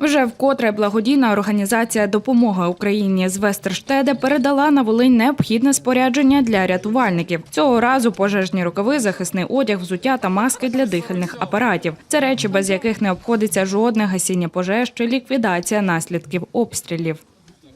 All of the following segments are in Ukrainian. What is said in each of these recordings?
Вже вкотре благодійна організація допомоги Україні з Вестерштеде передала на Волинь необхідне спорядження для рятувальників. Цього разу пожежні рукави, захисний одяг, взуття та маски для дихальних апаратів. Це речі, без яких не обходиться жодне гасіння пожеж чи ліквідація наслідків обстрілів.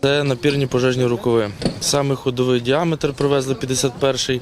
Це напірні пожежні рукави. Саме ходовий діаметр привезли 51-й.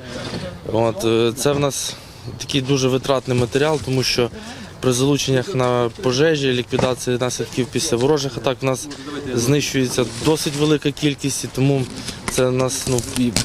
От, е, це в нас такий дуже витратний матеріал, тому що при залученнях на пожежі, ліквідації наслідків після ворожих атак. В нас знищується досить велика кількість, тому це нас ну,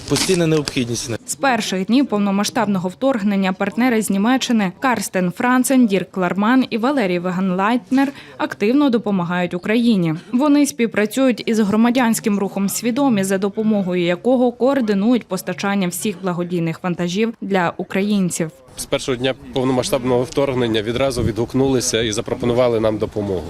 постійна необхідність. З перших днів повномасштабного вторгнення партнери з Німеччини Карстен Францен, Дірк Ларман і Валерій Веганлайтнер активно допомагають Україні. Вони співпрацюють із громадянським рухом свідомі, за допомогою якого координують постачання всіх благодійних вантажів для українців. З першого дня повномасштабного вторгнення відразу відгукнулися і запропонували нам допомогу.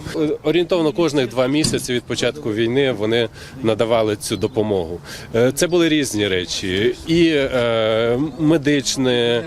Орієнтовно кожних два місяці від початку війни вони надавали цю допомогу. Е, Це були різні речі, і е, медичне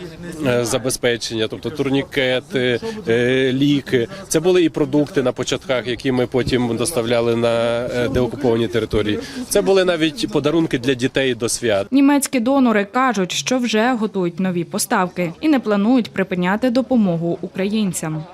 е, забезпечення, тобто турнікети, е, ліки. Це були і продукти на початках, які ми потім доставляли на деокуповані території. Це були навіть подарунки для дітей до свят. Німецькі донори кажуть, що вже готують нові поставки і не планують припиняти допомогу українцям.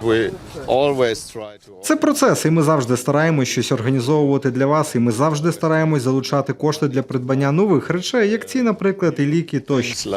Це процес, і ми завжди стараємось щось організовувати для вас, і ми завжди стараємось залучати кошти для придбання нових речей, як ці, наприклад, і ліки тощо.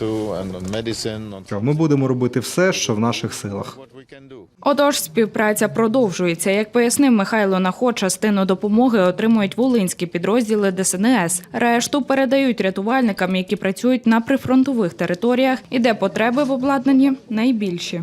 uh, Ми будемо робити все, що в наших силах. Отож, співпраця продовжується. Як пояснив Михайло Нахо, частину допомоги отримують волинські підрозділи ДСНС. Решту передають рятувальникам, які працюють на прифронтових територіях і де потреби в обладнанні найбільші.